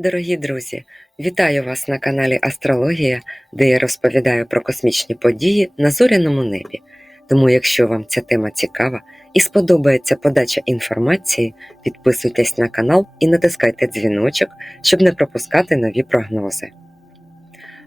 Дорогі друзі, вітаю вас на каналі Астрологія, де я розповідаю про космічні події на зоряному небі. Тому, якщо вам ця тема цікава і сподобається подача інформації, підписуйтесь на канал і натискайте дзвіночок, щоб не пропускати нові прогнози.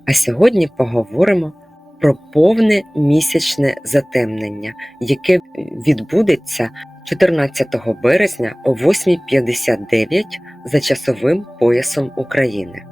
А сьогодні поговоримо про повне місячне затемнення, яке відбудеться 14 березня о 8.59 за часовим поясом України.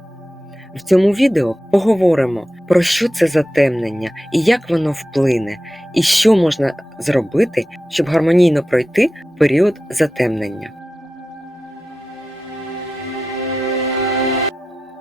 В цьому відео поговоримо про що це затемнення і як воно вплине, і що можна зробити, щоб гармонійно пройти період затемнення.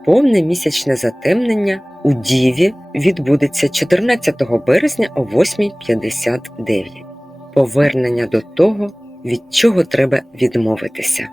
Повне місячне затемнення у Діві відбудеться 14 березня о 8.59. Повернення до того, від чого треба відмовитися.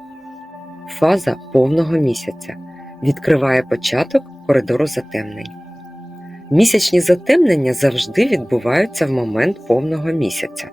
Фаза повного місяця відкриває початок коридору затемнень. Місячні затемнення завжди відбуваються в момент повного місяця,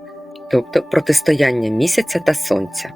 тобто протистояння місяця та сонця.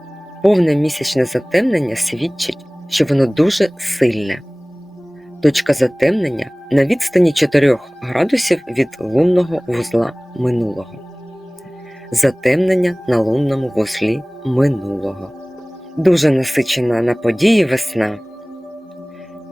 Повне місячне затемнення свідчить, що воно дуже сильне. Точка затемнення на відстані 4 градусів від лунного вузла минулого. Затемнення на лунному вузлі минулого. Дуже насичена на події весна.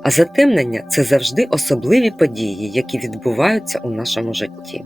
А затемнення це завжди особливі події, які відбуваються у нашому житті.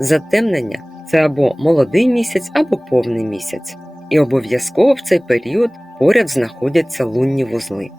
Затемнення це або молодий місяць, або повний місяць, і обов'язково в цей період поряд знаходяться лунні вузли.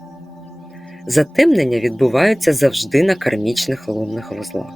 Затемнення відбуваються завжди на кармічних лунних вузлах.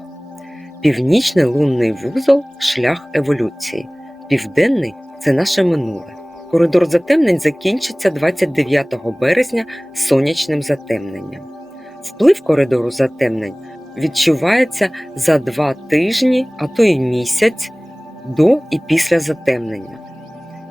Північний лунний вузол шлях еволюції, південний це наше минуле. Коридор затемнень закінчиться 29 березня сонячним затемненням. Вплив коридору затемнень відчувається за два тижні, а то й місяць до і після затемнення.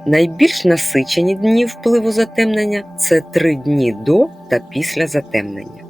Найбільш насичені дні впливу затемнення це три дні до та після затемнення.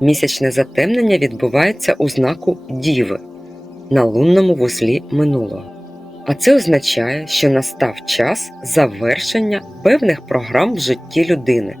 Місячне затемнення відбувається у знаку Діви на лунному вузлі минулого. А це означає, що настав час завершення певних програм в житті людини,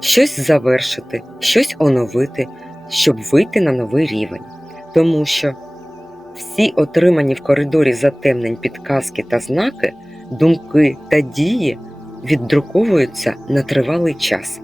щось завершити, щось оновити, щоб вийти на новий рівень. Тому що всі отримані в коридорі затемнень підказки та знаки, думки та дії віддруковуються на тривалий час.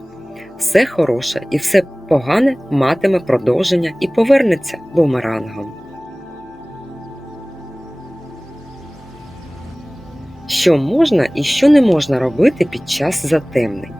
Все хороше і все погане матиме продовження і повернеться бумерангом. Що можна і що не можна робити під час затемнень.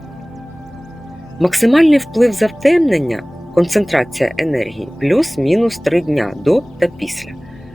Максимальний вплив затемнення концентрація енергії плюс-мінус 3 дня до та після.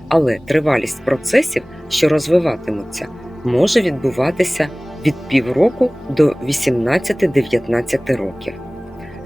Але тривалість процесів, що розвиватимуться, може відбуватися від півроку до 18-19 років.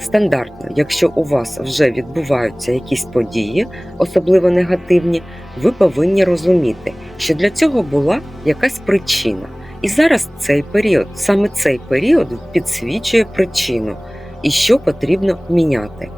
Стандартно, якщо у вас вже відбуваються якісь події, особливо негативні, ви повинні розуміти, що для цього була якась причина. І зараз цей період, саме цей період підсвічує причину і що потрібно міняти.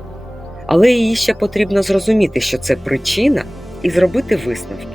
Але її ще потрібно зрозуміти, що це причина, і зробити висновки.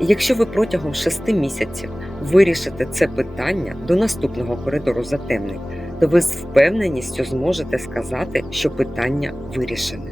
І якщо ви протягом 6 місяців вирішите це питання до наступного коридору затемнень, то ви з впевненістю зможете сказати, що питання вирішене.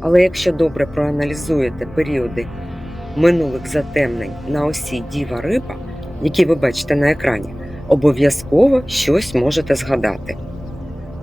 Але якщо добре проаналізуєте періоди минулих затемнень на осі Діва Риба, які ви бачите на екрані, обов'язково щось можете згадати.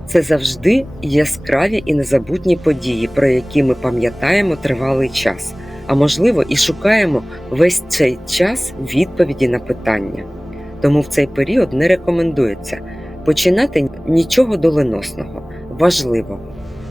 Це завжди яскраві і незабутні події, про які ми пам'ятаємо тривалий час, а можливо, і шукаємо весь цей час відповіді на питання. Тому в цей період не рекомендується починати нічого доленосного, важливого.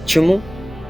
Чому?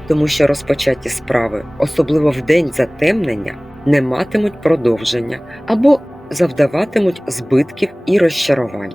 Тому що розпочаті справи, особливо в день затемнення, не матимуть продовження або завдаватимуть збитків і розчарувань.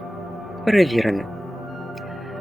Перевірено.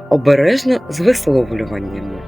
Обережно з висловлюваннями.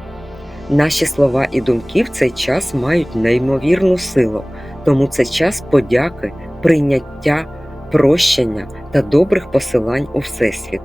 Наші слова і думки в цей час мають неймовірну силу, тому це час подяки, прийняття, прощення та добрих посилань у Всесвіт.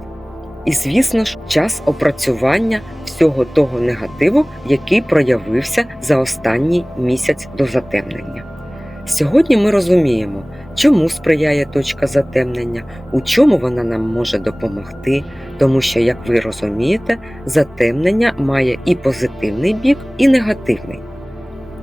І, звісно ж, час опрацювання всього того негативу, який проявився за останній місяць до затемнення. Сьогодні ми розуміємо, чому сприяє точка затемнення, у чому вона нам може допомогти, тому що, як ви розумієте, затемнення має і позитивний бік, і негативний.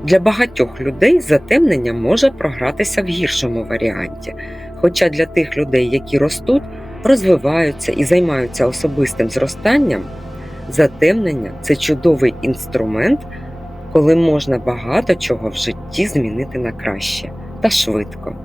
Для багатьох людей затемнення може програтися в гіршому варіанті, хоча для тих людей, які ростуть, розвиваються і займаються особистим зростанням, затемнення це чудовий інструмент, коли можна багато чого в житті змінити на краще та швидко.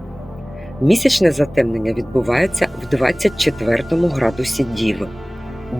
Місячне затемнення відбувається в 24 градусі Діви.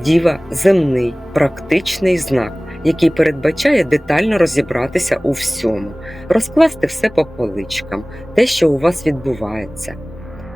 Діва земний, практичний знак, який передбачає детально розібратися у всьому, розкласти все по поличкам, те, що у вас відбувається,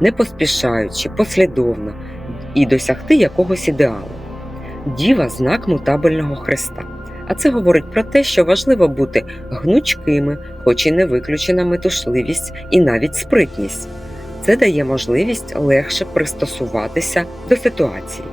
не поспішаючи, послідовно і досягти якогось ідеалу. Діва знак мутабельного хреста. А це говорить про те, що важливо бути гнучкими, хоч і не виключена метушливість і навіть спритність. Це дає можливість легше пристосуватися до ситуації.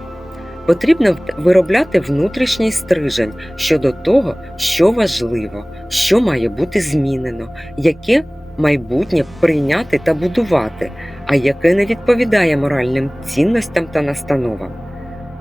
Потрібно виробляти внутрішній стрижень щодо того, що важливо, що має бути змінено, яке майбутнє прийняти та будувати, а яке не відповідає моральним цінностям та настановам.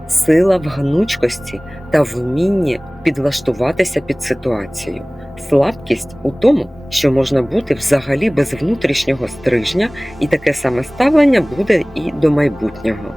Сила в гнучкості та вмінні підлаштуватися під ситуацію. Слабкість у тому, що можна бути взагалі без внутрішнього стрижня, і таке саме ставлення буде і до майбутнього.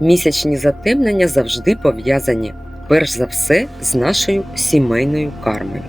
Місячні затемнення завжди пов'язані перш за все з нашою сімейною кармою.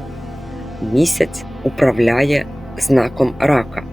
Місяць управляє знаком рака.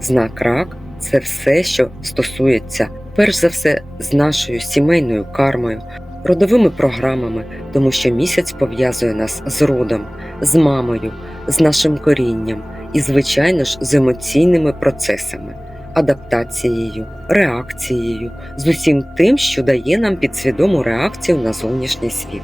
Знак рак це все, що стосується перш за все з нашою сімейною кармою, родовими програмами, тому що місяць пов'язує нас з родом, з мамою, з нашим корінням і, звичайно ж, з емоційними процесами, адаптацією, реакцією, з усім тим, що дає нам підсвідому реакцію на зовнішній світ.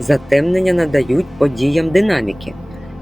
Затемнення надають подіям динаміки,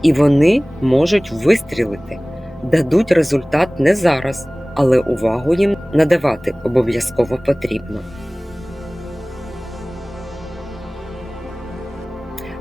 і вони можуть вистрілити, дадуть результат не зараз, але увагу їм надавати обов'язково потрібно.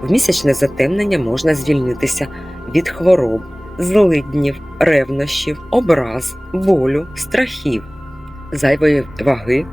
В місячне затемнення можна звільнитися від хвороб, злиднів, ревнощів, образ, болю, страхів, зайвої ваги,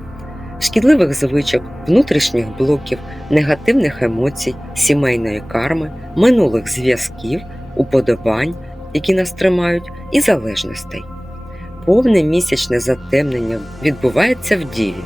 шкідливих звичок, внутрішніх блоків, негативних емоцій, сімейної карми, минулих зв'язків, уподобань, які нас тримають, і залежностей. Повне місячне затемнення відбувається в діві.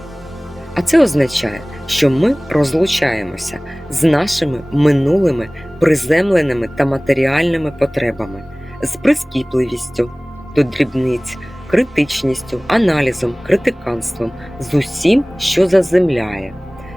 А це означає, що ми розлучаємося з нашими минулими приземленими та матеріальними потребами, з прискіпливістю до дрібниць, критичністю, аналізом, критиканством, з усім, що заземляє,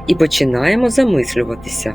і починаємо замислюватися.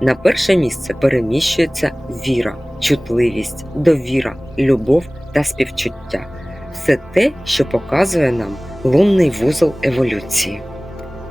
На перше місце переміщується віра, чутливість, довіра, любов та співчуття все те, що показує нам лунний вузол еволюції.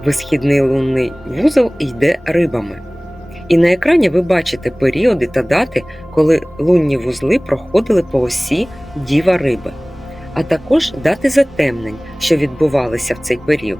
Висхідний лунний вузол йде рибами. І на екрані ви бачите періоди та дати, коли лунні вузли проходили по осі Діва Риби, а також дати затемнень, що відбувалися в цей період.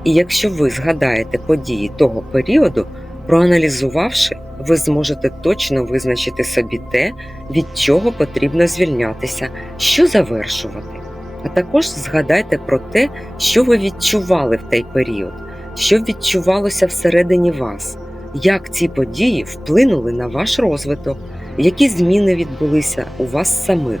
І якщо ви згадаєте події того періоду, проаналізувавши, ви зможете точно визначити собі те, від чого потрібно звільнятися, що завершувати. А також згадайте про те, що ви відчували в той період, що відчувалося всередині вас, як ці події вплинули на ваш розвиток, які зміни відбулися у вас самих,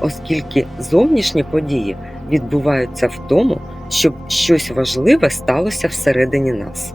оскільки зовнішні події відбуваються в тому, щоб щось важливе сталося всередині нас.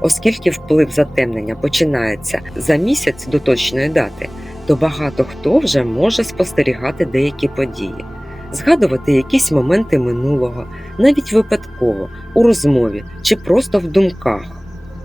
Оскільки вплив затемнення починається за місяць до точної дати, то багато хто вже може спостерігати деякі події згадувати якісь моменти минулого, навіть випадково, у розмові чи просто в думках.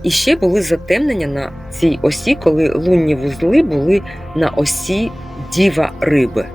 І ще були затемнення на цій осі, коли лунні вузли були на осі діва риби.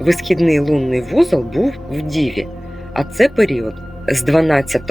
Висхідний лунний вузол був в діві, а це період з 12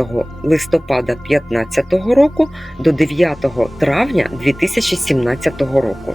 листопада 2015 року до 9 травня 2017 року.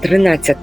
13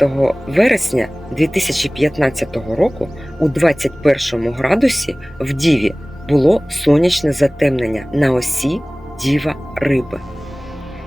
вересня 2015 року у 21 градусі в Діві було сонячне затемнення на осі Діва Риби.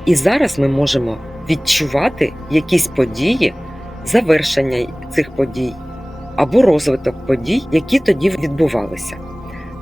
І зараз ми можемо відчувати якісь події завершення цих подій або розвиток подій, які тоді відбувалися.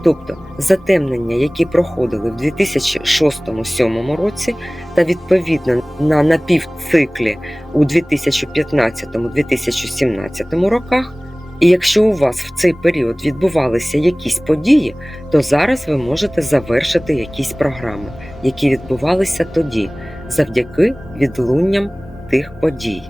Тобто затемнення, які проходили в 2006-2007 році, та відповідно на напівциклі у 2015-2017 роках. І якщо у вас в цей період відбувалися якісь події, то зараз ви можете завершити якісь програми, які відбувалися тоді, завдяки відлунням тих подій.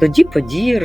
Тоді події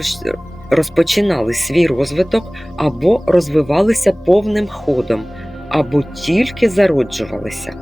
розпочинали свій розвиток або розвивалися повним ходом, або тільки зароджувалися,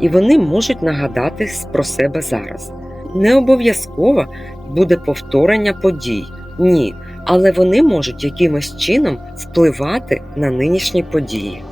і вони можуть нагадати про себе зараз. Не обов'язково буде повторення подій, ні, але вони можуть якимось чином впливати на нинішні події.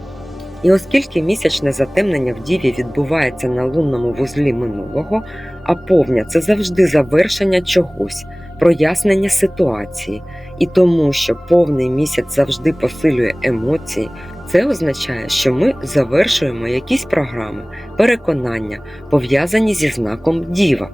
І оскільки місячне затемнення в Діві відбувається на лунному вузлі минулого, а повня це завжди завершення чогось, прояснення ситуації, і тому, що повний місяць завжди посилює емоції, це означає, що ми завершуємо якісь програми, переконання, пов'язані зі знаком Діва,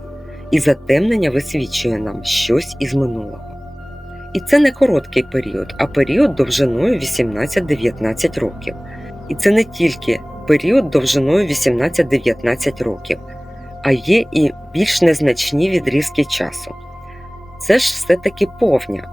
і затемнення висвічує нам щось із минулого. І це не короткий період, а період довжиною 18-19 років. І це не тільки період довжиною 18-19 років, а є і більш незначні відрізки часу. Це ж все-таки повня.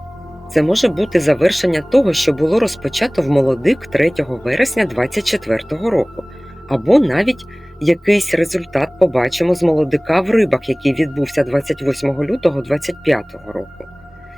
Це може бути завершення того, що було розпочато в молодик 3 вересня 2024 року, або навіть якийсь результат побачимо з молодика в рибах, який відбувся 28 лютого 2025 року.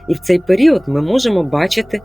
І в цей період ми можемо бачити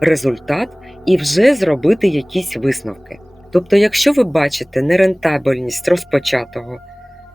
результат і вже зробити якісь висновки. Тобто, якщо ви бачите нерентабельність розпочатого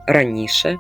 раніше,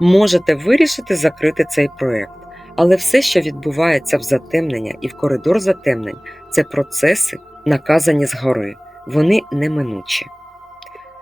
можете вирішити закрити цей проект. Але все, що відбувається в затемнення і в коридор затемнень, це процеси, наказані згори, вони неминучі.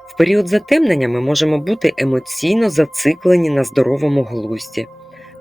В період затемнення ми можемо бути емоційно зациклені на здоровому глузді,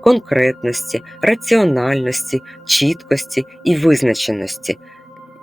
конкретності, раціональності, чіткості і визначеності.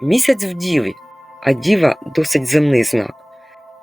Місяць в діві, а діва досить земний знак.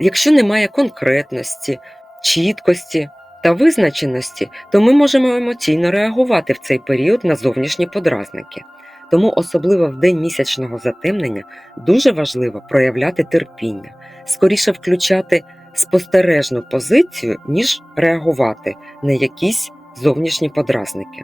Якщо немає конкретності, чіткості та визначеності, то ми можемо емоційно реагувати в цей період на зовнішні подразники. Тому, особливо в день місячного затемнення, дуже важливо проявляти терпіння, скоріше включати спостережну позицію, ніж реагувати на якісь зовнішні подразники.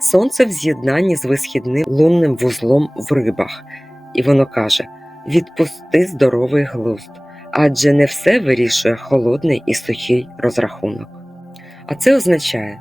Сонце в з'єднанні з висхідним лунним вузлом в рибах, і воно каже: відпусти здоровий глузд, адже не все вирішує холодний і сухий розрахунок. А це означає,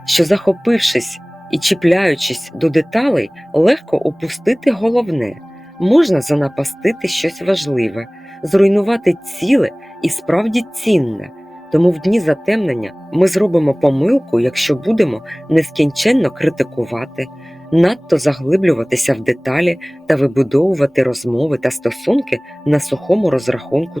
що захопившись і чіпляючись до деталей, легко опустити головне, можна занапастити щось важливе, зруйнувати ціле і справді цінне. Тому в дні затемнення ми зробимо помилку, якщо будемо нескінченно критикувати, надто заглиблюватися в деталі та вибудовувати розмови та стосунки на сухому розрахунку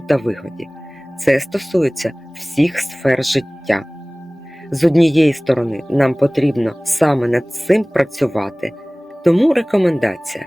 та вигоді. Це стосується всіх сфер життя. З однієї сторони, нам потрібно саме над цим працювати. Тому рекомендація: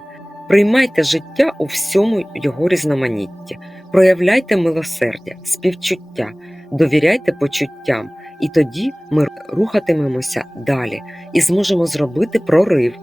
приймайте життя у всьому його різноманітті, проявляйте милосердя, співчуття, довіряйте почуттям, і тоді ми рухатимемося далі і зможемо зробити прорив.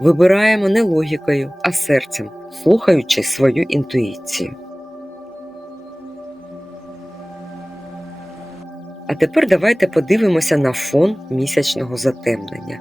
Вибираємо не логікою, а серцем, слухаючи свою інтуїцію. А тепер давайте подивимося на фон місячного затемнення.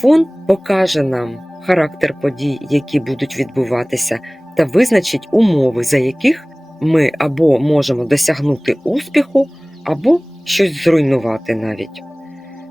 Фон покаже нам характер подій, які будуть відбуватися, та визначить умови, за яких ми або можемо досягнути успіху, або щось зруйнувати навіть.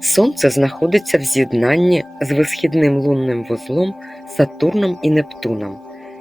Сонце знаходиться в з'єднанні з висхідним лунним вузлом Сатурном і Нептуном,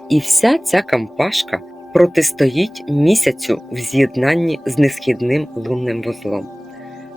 і вся ця кампашка протистоїть місяцю в з'єднанні з несхідним лунним вузлом.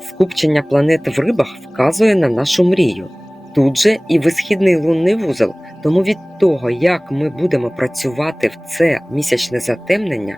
Скупчення планет в рибах вказує на нашу мрію. Тут же і висхідний лунний вузол, тому від того, як ми будемо працювати в це місячне затемнення,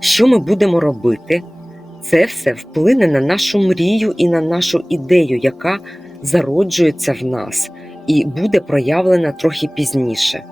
що ми будемо робити, це все вплине на нашу мрію і на нашу ідею, яка зароджується в нас і буде проявлена трохи пізніше.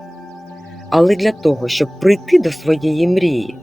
Але для того, щоб прийти до своєї мрії,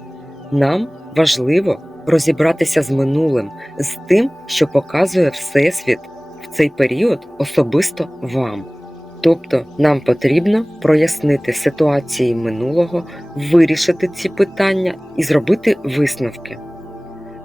нам важливо розібратися з минулим, з тим, що показує Всесвіт в цей період особисто вам. Тобто нам потрібно прояснити ситуації минулого, вирішити ці питання і зробити висновки.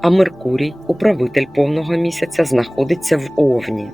А Меркурій, управитель повного місяця, знаходиться в Овні.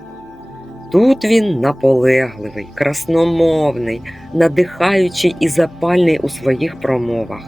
Тут він наполегливий, красномовний, надихаючий і запальний у своїх промовах,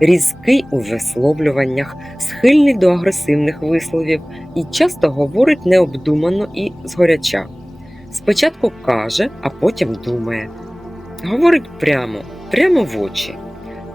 різкий у висловлюваннях, схильний до агресивних висловів і часто говорить необдумано і згоряча. Спочатку каже, а потім думає. Говорить прямо, прямо в очі.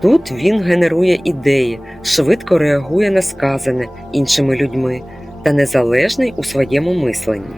Тут він генерує ідеї, швидко реагує на сказане іншими людьми та незалежний у своєму мисленні.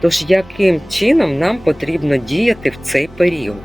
Тож яким чином нам потрібно діяти в цей період?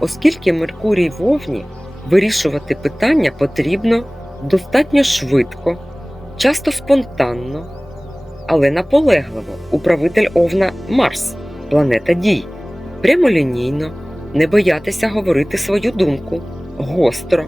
Оскільки Меркурій в Овні, вирішувати питання потрібно достатньо швидко, часто спонтанно, але наполегливо. Управитель Овна Марс, планета дій, прямолінійно, не боятися говорити свою думку, гостро.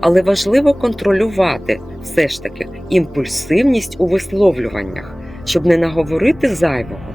Але важливо контролювати все ж таки імпульсивність у висловлюваннях, щоб не наговорити зайвого.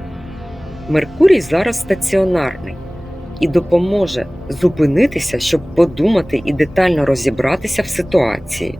Меркурій зараз стаціонарний і допоможе зупинитися, щоб подумати і детально розібратися в ситуації.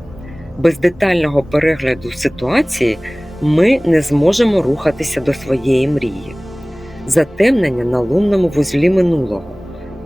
Без детального перегляду ситуації ми не зможемо рухатися до своєї мрії. Затемнення на лунному вузлі минулого.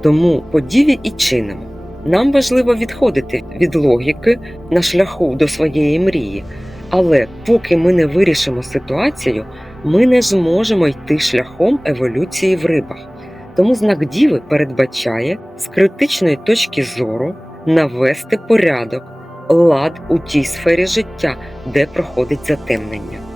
Тому по діві і чинимо. Нам важливо відходити від логіки на шляху до своєї мрії, але поки ми не вирішимо ситуацію, ми не зможемо йти шляхом еволюції в рибах. Тому знак Діви передбачає з критичної точки зору навести порядок, лад у тій сфері життя, де проходить затемнення.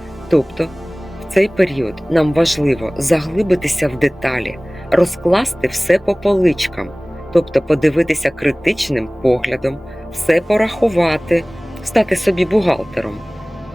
Тобто в цей період нам важливо заглибитися в деталі, розкласти все по поличкам, тобто подивитися критичним поглядом, все порахувати, стати собі бухгалтером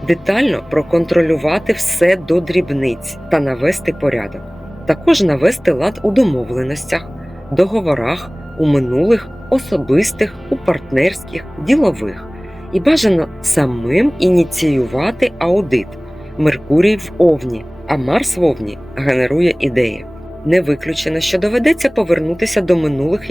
детально проконтролювати все до дрібниць та навести порядок, також навести лад у домовленостях, договорах, у минулих, особистих, у партнерських, ділових, і бажано самим ініціювати аудит. Меркурій в Овні, а Марс в Овні генерує ідеї. Не виключено, що доведеться повернутися до минулих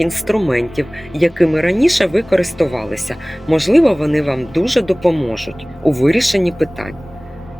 інструментів, якими раніше ви користувалися. Можливо, вони вам дуже допоможуть у вирішенні питань.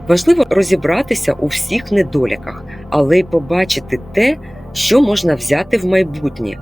Важливо розібратися у всіх недоліках, але й побачити те, що можна взяти в майбутнє.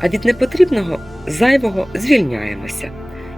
А від непотрібного зайвого звільняємося.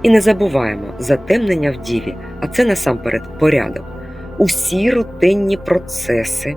І не забуваємо затемнення в діві, а це насамперед порядок. Усі рутинні процеси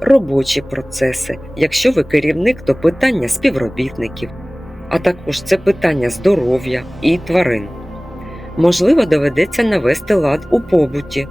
робочі процеси. Якщо ви керівник, то питання співробітників, а також це питання здоров'я і тварин. Можливо, доведеться навести лад у побуті,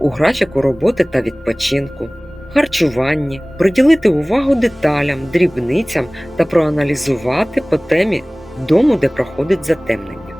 у графіку роботи та відпочинку, харчуванні, приділити увагу деталям, дрібницям та проаналізувати по темі дому, де проходить затемнення.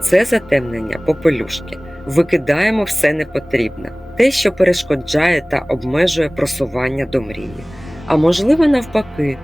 Це затемнення попелюшки. Викидаємо все непотрібне те, що перешкоджає та обмежує просування до мрії. А можливо, навпаки,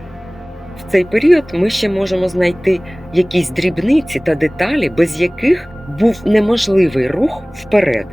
в цей період ми ще можемо знайти якісь дрібниці та деталі, без яких був неможливий рух вперед.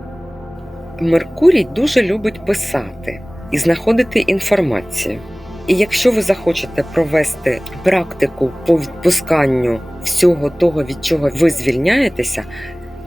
Меркурій дуже любить писати і знаходити інформацію. І якщо ви захочете провести практику по відпусканню всього того, від чого ви звільняєтеся,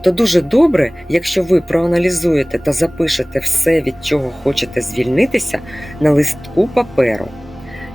то дуже добре, якщо ви проаналізуєте та запишете все, від чого хочете звільнитися, на листку паперу.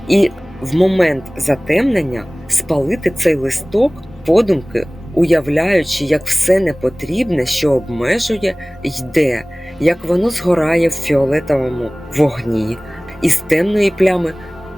І в момент затемнення спалити цей листок подумки, уявляючи, як все непотрібне, що обмежує, йде, як воно згорає в фіолетовому вогні, і з темної плями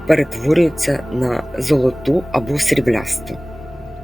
перетворюється на золоту або сріблясту.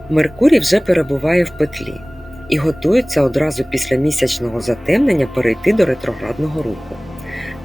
Меркурій вже перебуває в петлі і готується одразу після місячного затемнення перейти до ретроградного руху.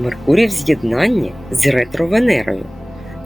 Меркурій в з'єднанні з ретро-Венерою.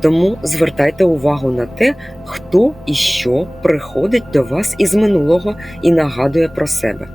Тому звертайте увагу на те, хто і що приходить до вас із минулого і нагадує про себе.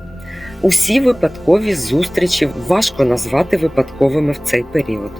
Усі випадкові зустрічі важко назвати випадковими в цей період.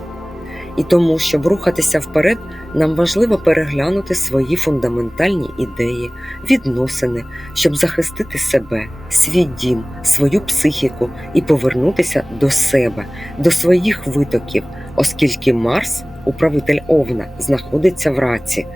І тому, щоб рухатися вперед, нам важливо переглянути свої фундаментальні ідеї, відносини, щоб захистити себе, свій дім, свою психіку і повернутися до себе, до своїх витоків, оскільки Марс, управитель Овна, знаходиться в раці,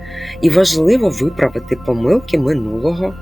і важливо виправити помилки минулого,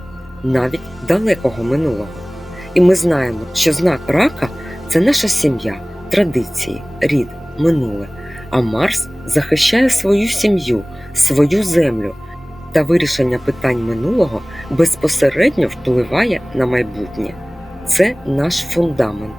навіть далекого минулого. І ми знаємо, що знак рака це наша сім'я, традиції, рід, минуле. А Марс захищає свою сім'ю, свою землю, та вирішення питань минулого безпосередньо впливає на майбутнє. Це наш фундамент,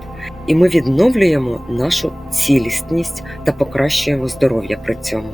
і ми відновлюємо нашу цілісність та покращуємо здоров'я при цьому.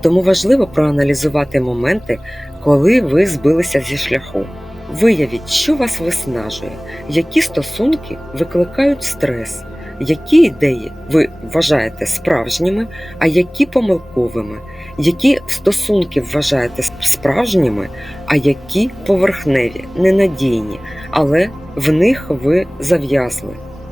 Тому важливо проаналізувати моменти, коли ви збилися зі шляху. Виявіть, що вас виснажує, які стосунки викликають стрес, які ідеї ви вважаєте справжніми, а які помилковими, які стосунки вважаєте справжніми, а які поверхневі, ненадійні, але в них ви зав'язли.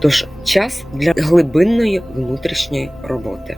Тож час для глибинної внутрішньої роботи.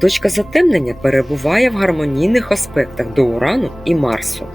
Точка затемнення перебуває в гармонійних аспектах до Урану і Марсу.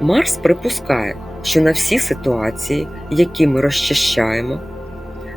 Марс припускає, що на всі ситуації, які ми розчищаємо,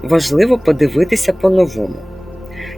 важливо подивитися по-новому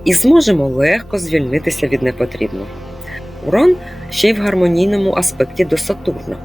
і зможемо легко звільнитися від непотрібного. Уран ще й в гармонійному аспекті до Сатурна.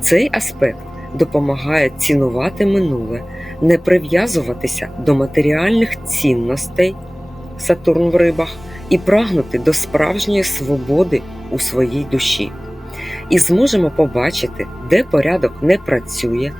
Цей аспект допомагає цінувати минуле, не прив'язуватися до матеріальних цінностей Сатурн в рибах і прагнути до справжньої свободи у своїй душі. І зможемо побачити, де порядок не працює,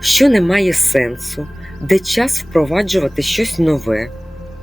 що не має сенсу, де час впроваджувати щось нове.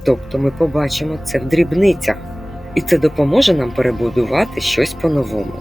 Тобто ми побачимо це в дрібницях, і це допоможе нам перебудувати щось по-новому.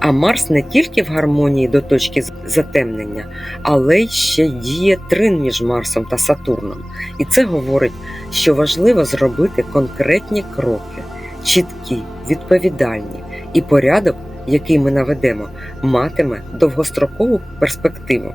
А Марс не тільки в гармонії до точки затемнення, але й ще діє трин між Марсом та Сатурном. І це говорить, що важливо зробити конкретні кроки, чіткі, відповідальні, і порядок, який ми наведемо, матиме довгострокову перспективу,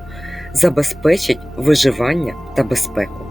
забезпечить виживання та безпеку.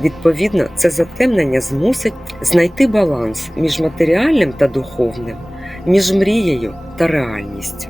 Відповідно, це затемнення змусить знайти баланс між матеріальним та духовним, між мрією та реальністю.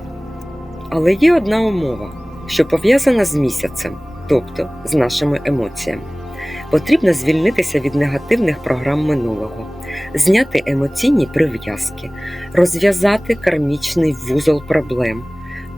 Але є одна умова, що пов'язана з місяцем, тобто з нашими емоціями. Потрібно звільнитися від негативних програм минулого, зняти емоційні прив'язки, розв'язати кармічний вузол проблем,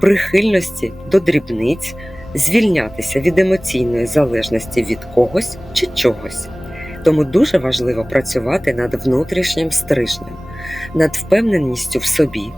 прихильності до дрібниць звільнятися від емоційної залежності від когось чи чогось. Тому дуже важливо працювати над внутрішнім стрижнем, над впевненістю в собі,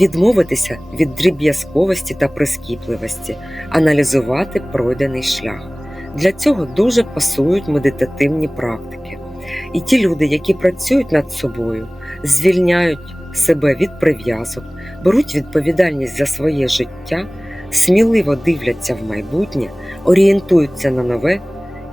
відмовитися від дріб'язковості та прискіпливості, аналізувати пройдений шлях. Для цього дуже пасують медитативні практики. І ті люди, які працюють над собою, звільняють себе від прив'язок, беруть відповідальність за своє життя сміливо дивляться в майбутнє, орієнтуються на нове,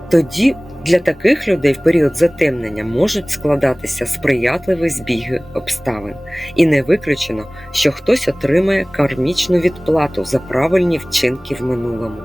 тоді для таких людей в період затемнення можуть складатися сприятливі збіги обставин, і не виключено, що хтось отримає кармічну відплату за правильні вчинки в минулому.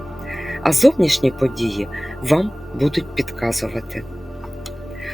А зовнішні події вам будуть підказувати.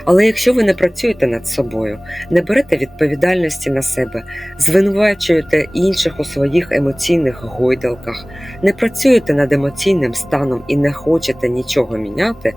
Але якщо ви не працюєте над собою, не берете відповідальності на себе, звинувачуєте інших у своїх емоційних гойдалках, не працюєте над емоційним станом і не хочете нічого міняти,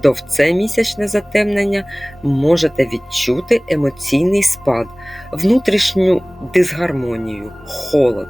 то в це місячне затемнення можете відчути емоційний спад, внутрішню дисгармонію, холод,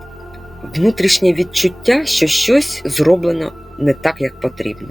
внутрішнє відчуття, що щось зроблено не так, як потрібно.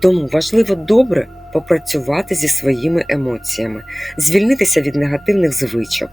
Тому важливо добре попрацювати зі своїми емоціями, звільнитися від негативних звичок,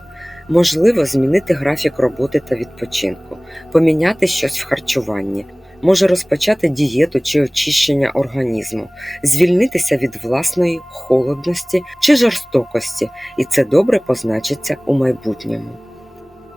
можливо, змінити графік роботи та відпочинку, поміняти щось в харчуванні, може розпочати дієту чи очищення організму, звільнитися від власної холодності чи жорстокості, і це добре позначиться у майбутньому.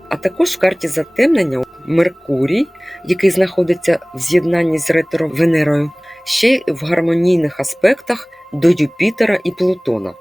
А також в карті затемнення Меркурій, який знаходиться в з'єднанні з ретро Венерою, ще й в гармонійних аспектах до Юпітера і Плутона.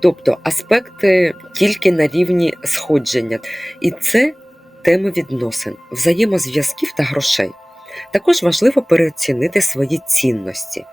Тобто аспекти тільки на рівні сходження. І це теми відносин, взаємозв'язків та грошей. Також важливо переоцінити свої цінності.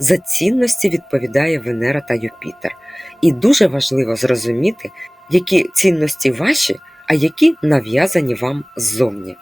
За цінності відповідає Венера та Юпітер. І дуже важливо зрозуміти, які цінності ваші, а які нав'язані вам ззовні.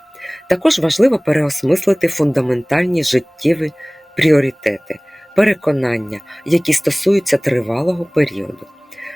Також важливо переосмислити фундаментальні життєві пріоритети, переконання, які стосуються тривалого періоду.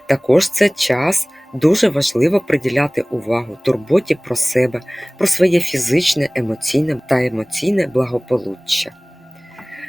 Також це час дуже важливо приділяти увагу турботі про себе, про своє фізичне, емоційне та емоційне благополуччя.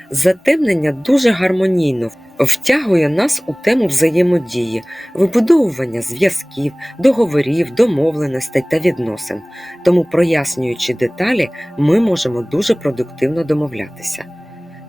Затемнення дуже гармонійно втягує нас у тему взаємодії, вибудовування зв'язків, договорів, домовленостей та відносин. Тому, прояснюючи деталі, ми можемо дуже продуктивно домовлятися.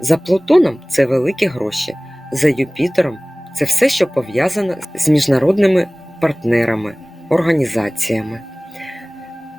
За Плутоном це великі гроші, за Юпітером це все, що пов'язано з міжнародними партнерами, організаціями.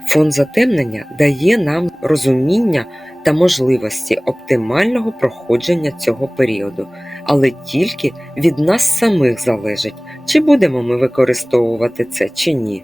Фон затемнення дає нам розуміння та можливості оптимального проходження цього періоду, але тільки від нас самих залежить, чи будемо ми використовувати це чи ні.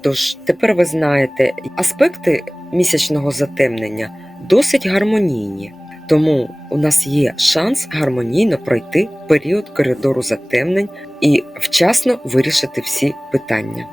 Тож тепер ви знаєте, аспекти місячного затемнення досить гармонійні, тому у нас є шанс гармонійно пройти період коридору затемнень і вчасно вирішити всі питання.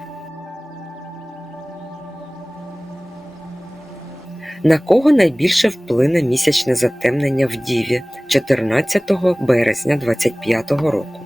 На кого найбільше вплине місячне затемнення в Діві 14 березня 2025 року?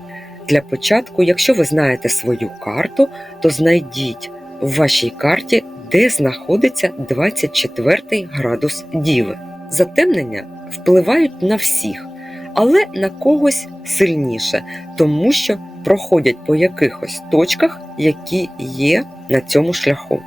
Для початку, якщо ви знаєте свою карту, то знайдіть в вашій карті, де знаходиться 24 градус Діви. Затемнення впливають на всіх, але на когось сильніше, тому що проходять по якихось точках, які є на цьому шляху.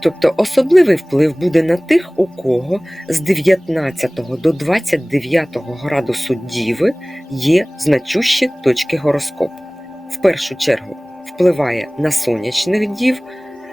Тобто особливий вплив буде на тих, у кого з 19 до 29 градусу Діви є значущі точки гороскопу. В першу чергу впливає на сонячних дів.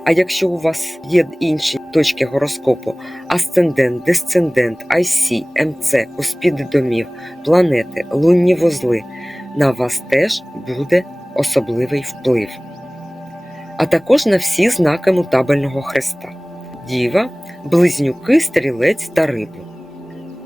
А якщо у вас є інші точки гороскопу: асцендент, десцендент, IC, МЦ, куспіди домів, планети, лунні вузли, на вас теж буде особливий вплив а також на всі знаки мутабельного хреста діва, близнюки, стрілець та рибу.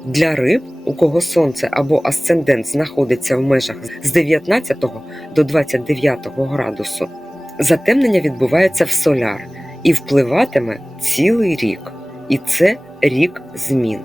Для риб, у кого сонце або асцендент знаходиться в межах з 19 до 29 градусу, затемнення відбувається в соляр і впливатиме цілий рік. І це рік змін.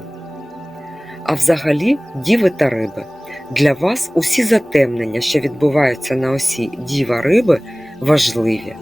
А взагалі, діви та риби. Для вас усі затемнення, що відбуваються на осі діва риби, важливі.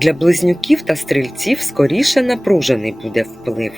Для близнюків та стрільців скоріше напружений буде вплив,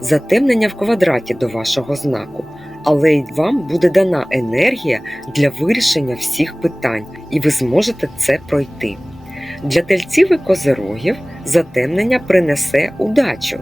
затемнення в квадраті до вашого знаку, але й вам буде дана енергія для вирішення всіх питань, і ви зможете це пройти. Для тельців і козирогів затемнення принесе удачу,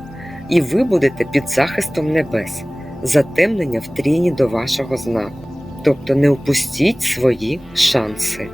і ви будете під захистом небес, затемнення в тріні до вашого знаку. Тобто не упустіть свої шанси.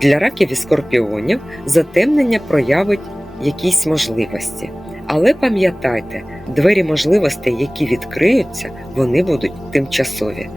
Для раків і скорпіонів затемнення проявить якісь можливості. Але пам'ятайте, двері можливостей, які відкриються, вони будуть тимчасові.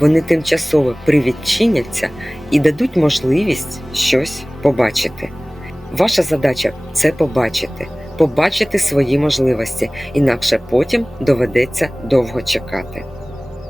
Вони тимчасово привідчиняться і дадуть можливість щось побачити. Ваша задача це побачити, побачити свої можливості, інакше потім доведеться довго чекати.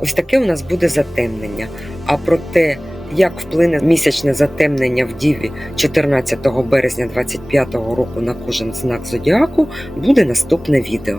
Ось таке у нас буде затемнення. А про те, як вплине місячне затемнення в Діві 14 березня 2025 року на кожен знак зодіаку, буде наступне відео.